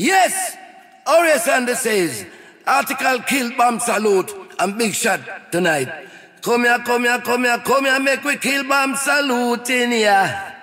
Yes, Horace Anders says, Heartical kill Bam Salute and big shot tonight. Come here, come here, come here, come here, make we kill Bam Salute in here.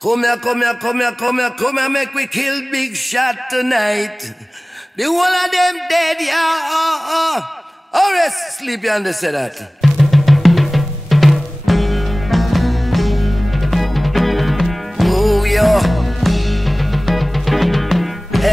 Come here, come here, come here, come here, come here, make we kill big shot tonight. The whole of them dead, yeah, oh, oh. Horace, sleepy Andy say that.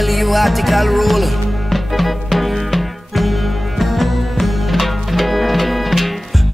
LU Heartical rule.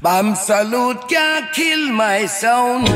Bam salute can't kill my sound.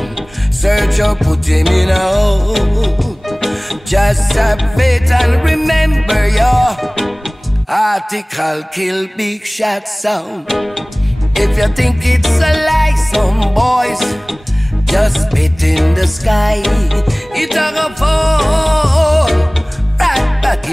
Search or put him in a hole. Just have faith and remember your Heartical kill big shot sound. If you think it's a lie, some boys just spit in the sky.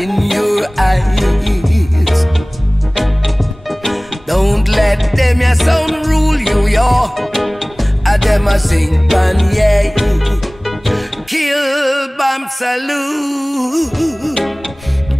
In your eyes. Don't let them your sound rule you, yo. A them a sing pan, yeah. Kill Bam Salute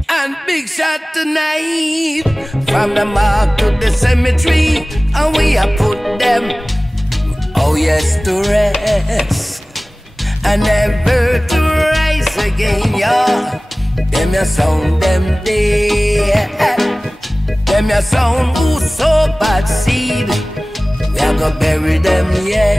and big shot tonight. From the mark to the cemetery, and we have put them, oh yes, to rest. And never to rise again, yeah. Them your sound, them dead. Them your sound who so bad seed. We are gonna bury them, yeah.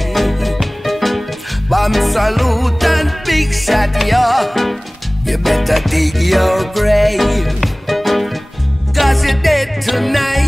Bam Salute and big shot, yeah. You better dig your grave. Cause you're dead tonight.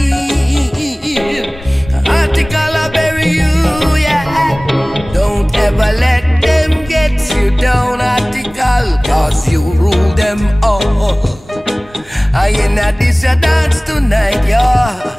I in a this a dance tonight, yeah.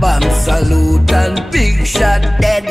Bam Salute and big shot dead.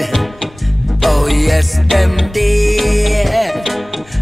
Oh yes, them dead.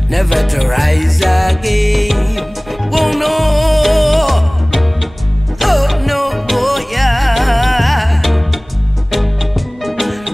Never to rise again. Oh no. Oh no, oh yeah.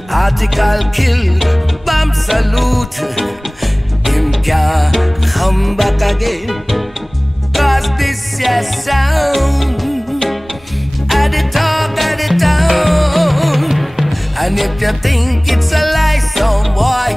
Heartical kill, Bam Salute. Him can't come back again. Sound. And if you think it's a lie, some boy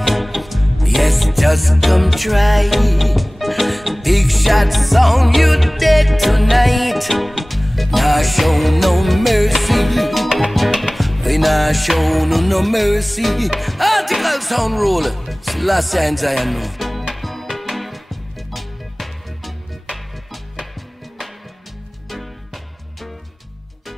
Yes, just come try. Big shot sound, you dead tonight. Nah show no mercy. We nah show no, no mercy. Heartical sound rule. Last signs I know